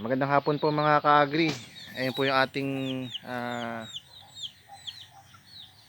Magandang hapon po mga ka-agri. Ayun po yung ating ah,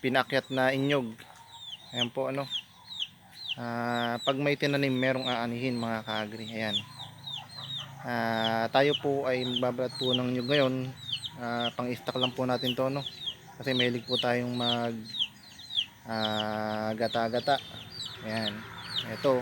pinakyat na inyog. Ayan po ano. Ah, pag may tinanim, merong aanihin mga ka-agri. Ayan. Ah, tayo po ay magbabalat po ng inyog ngayon. Ah, pang-stock lang po natin to no. Kasi mahilig po tayong mag ah, gata-gata. Ayan. Ito.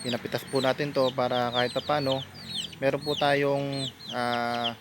Pinapitas po natin to para kahit pa paano meron po tayong ah,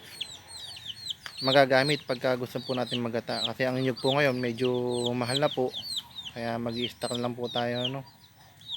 magagamit pagka gusto po natin magata. Kasi ang inyog po ngayon medyo mahal na po. Kaya mag stock lang po tayo no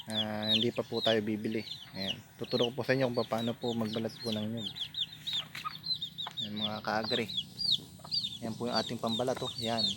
Ah, hindi pa po tayo bibili. Ayan. tuturo ko po sa inyo kung paano po magbalat po ng inyog. Ayan, mga kaagri. Yan po yung ating pambalat oh. yan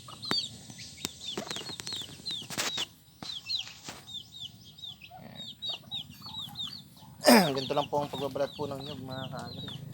ganito lang po ang pagbabalat po ng nyug mga kaagri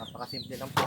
napakasimple lang po.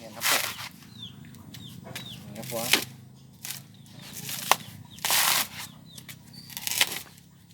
Yan na po. Yan po ah.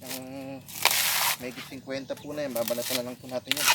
Yung may 50 po na yan babalatan na lang po natin yan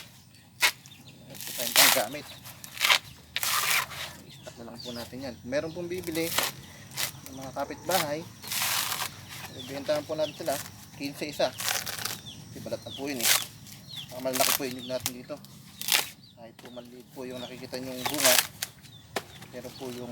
po tayong panggamit. I-stock na lang po natin yan. Meron pong bibili ng mga kapitbahay Ibentahan po natin sila. 15 isa. Kasi balat na po yun eh. Ang malaki po yung natin dito. Kahit po maliit po yung nakikita yung bunga. Pero po yung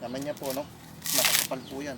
naman niya po no. Nakakapal po yan.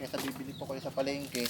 Kaya sa bibili po kayo sa palengke.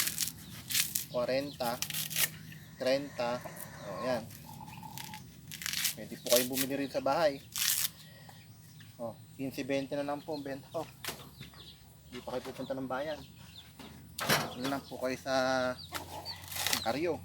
40. 30. O yan. Pwede po kayo bumili rin sa bahay. O, 15-20 na lang po ang benta ko hindi pa kayo pupunta ng bayan. Ano lang po kayo sa Karyo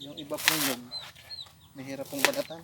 yung iba pong nyug mahirap pong balatan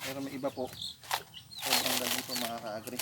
pero may iba po sobrang dali po mga ka-agri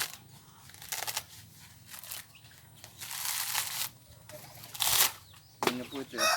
Yun na po ito. eh.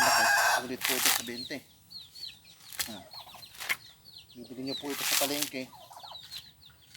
Laki. Ulit po ito sa 20. Ah. Bibili nyo po ito sa palengke.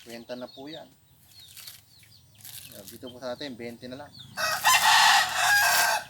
Kwenta na po yan. Ah, Dito po sa atin, 20 na lang. Ah.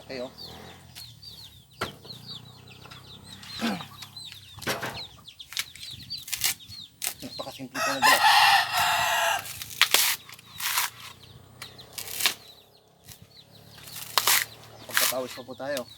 Okay oh. Napakasimple po na balat. Pa po tayo.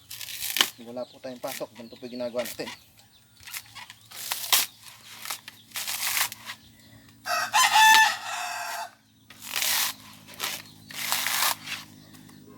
Wala po tayong pasok. Ganito po ginagawa natin.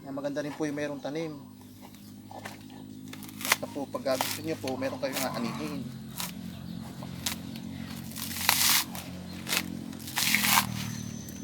Yan, maganda rin po yung mayroong tanim. Basta po pag gusto nyo po, meron kayong aanihin.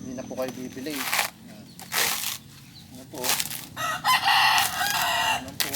Hindi na po kayo bibili. Yan. Ano po? Ano po?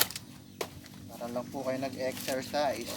Para lang po kayo nag-exercise.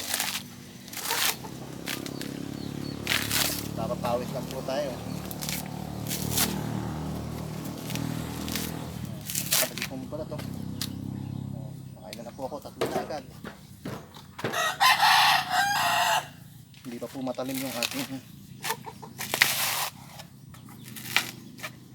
Nakapawis lang po tayo. Kapag ko pala to. Nakain na po ako, tatlo na agad. Hindi pa po matalim yung ating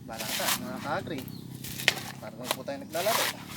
balata, mga kagri. Para lang po tayo naglalaro.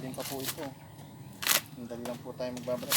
Matalim pa po ito. Ang dali lang po tayo. Dali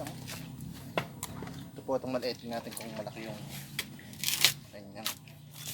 lang. Ito itong maliit natin kung malaki yung kanyang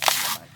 lamay.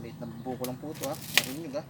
Maliit na buko lang po ito ha. Marinig ha.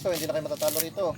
Piso, hindi na kayo matatalo rito.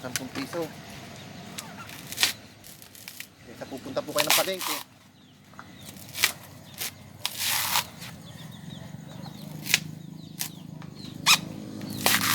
10 piso. Kaya pupunta po kayo ng palengke.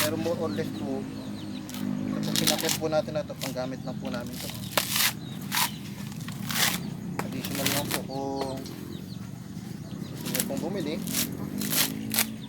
Pero more or less po, pinakit po natin na ito, panggamit lang po namin ito. Additional lang po kung gusto nyo pong bumili,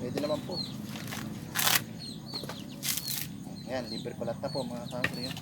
pwede naman po. Ayan, libre ko lahat na po mga kagri.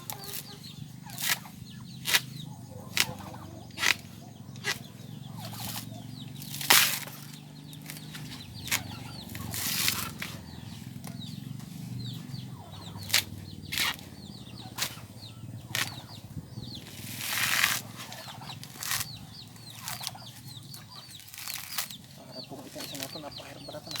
Para po kita isa na ito, napakahirap ba na ito na?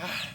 Ah.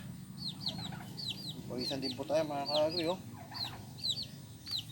Pawisan din po tayo mga kaagri oh.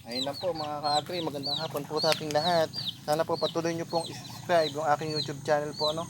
Ayun lang po mga kaagri, magandang hapon po sa ating lahat. Sana po patuloy nyo pong subscribe yung aking YouTube channel po ano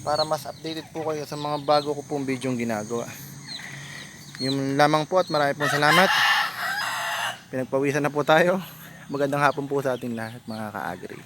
para mas updated po kayo sa mga bago ko pong video ginagawa. Yung lamang po at marami pong salamat. Pinagpawisan na po tayo. Magandang hapon po sa ating lahat mga kaagri.